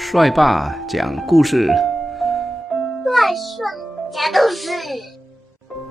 帅爸讲故事，帅帅讲故事，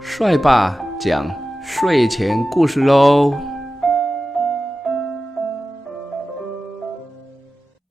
帅爸讲睡前故事喽。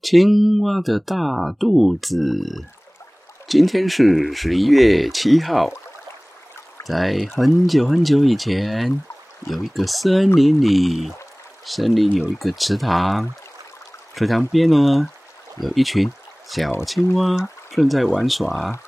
青蛙的大肚子。今天是十一月七号，在很久很久以前，有一个森林里，森林有一个池塘，池塘边呢。有一群小青蛙正在玩耍。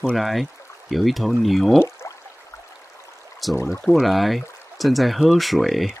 后来有一头牛走了过来，正在喝水，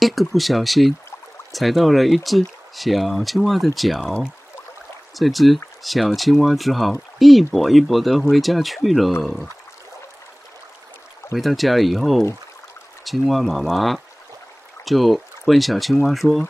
一个不小心踩到了一只小青蛙的脚，这只小青蛙只好一跛一跛的回家去了。回到家以后，青蛙妈妈就问小青蛙说。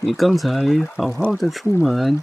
你刚才好好的出门，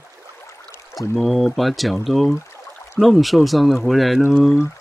怎么把脚都弄受伤了回来呢？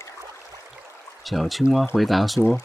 小青蛙回答说：“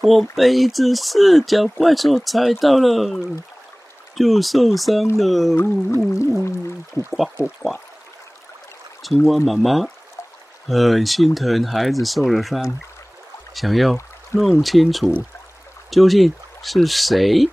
我被一只四脚怪兽踩到了，就受伤了。”呜呜呜，呱呱呱呱。青蛙妈妈很心疼孩子受了伤，想要弄清楚究竟是谁。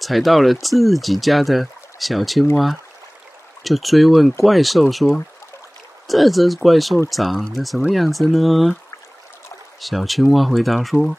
踩到了自己家的小青蛙，就追问怪兽说：“这只怪兽长得什么样子呢？”小青蛙回答说：“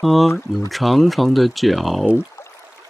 它有长长的脚，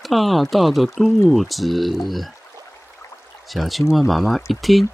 大大的肚子。”小青蛙妈妈一听，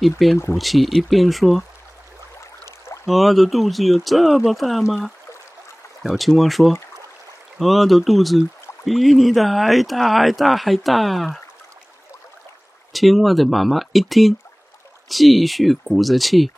一边鼓气一边说：“它的肚子有这么大吗？”小青蛙说：“它的肚子。”比你的还大，还大，还大！青蛙的妈妈一听，继续鼓着气，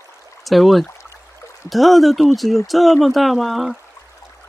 再问：“它的肚子有这么大吗？”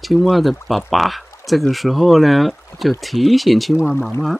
青蛙的爸爸这个时候呢，就提醒青蛙妈妈：“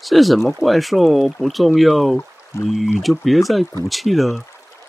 是什么怪兽不重要，你就别再鼓气了，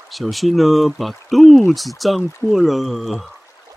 小心呢，把肚子胀破了。”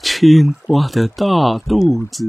青蛙的大肚子。